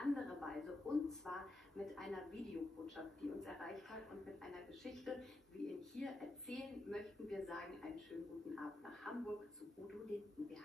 andere Weise und zwar mit einer Videobotschaft, die uns erreicht hat und mit einer Geschichte, wie ihn hier erzählen, möchten wir sagen, einen schönen guten Abend nach Hamburg zu Udo Lindenberg.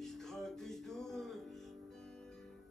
Ich trag dich durch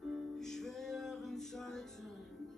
die schweren Zeiten,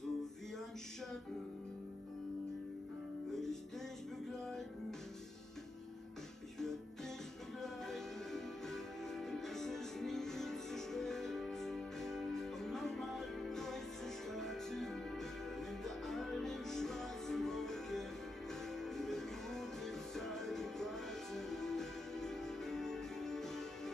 so wie ein Schatten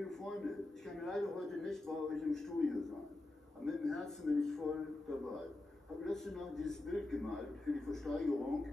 liebe Freunde, ich kann leider heute nicht bei euch im Studio sein. Aber mit dem Herzen bin ich voll dabei. Ich habe letzte Nacht dieses Bild gemalt für die Versteigerung.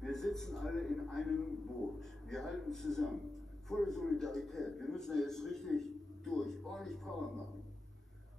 Wir sitzen alle in einem Boot. Wir halten zusammen. Volle Solidarität. Wir müssen jetzt richtig durch, ordentlich Power machen.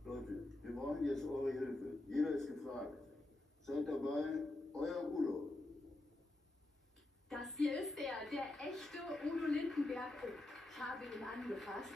Leute, wir brauchen jetzt eure Hilfe. Jeder ist gefragt. Seid dabei, euer Udo. Das hier ist er, der echte Udo Lindenberg. Ich habe ihn angefasst.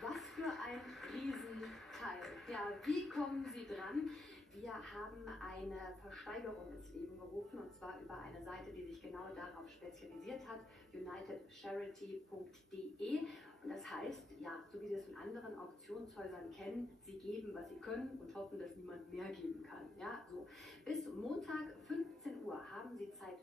Was für ein Riesenteil. Ja, wie kommen Sie dran? Wir haben eine Versteigerung ins Leben gerufen und zwar über eine Seite, die sich genau darauf spezialisiert hat, unitedcharity.de. Und das heißt, ja, so wie Sie es von anderen Auktionshäusern kennen, sie geben, was sie können und hoffen, dass niemand mehr geben kann. Ja, so. Bis Montag 15 Uhr haben Sie Zeit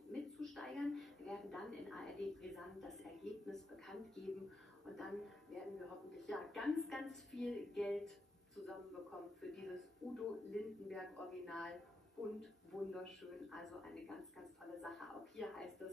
mitzusteigern. Wir werden dann in ARD Brisant das Ergebnis bekannt geben und dann werden wir hoffentlich ja ganz, ganz viel Geld zusammenbekommen für dieses Udo Lindenberg Original und wunderschön. Also eine ganz, ganz tolle Sache. Auch hier heißt es,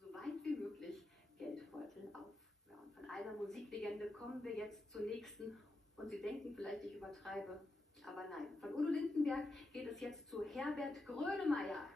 so weit wie möglich Geldbeutel auf. Ja, und von einer Musiklegende kommen wir jetzt zur nächsten. Und Sie denken vielleicht, ich übertreibe. Aber nein, von Udo Lindenberg geht es jetzt zu Herbert Grönemeyer.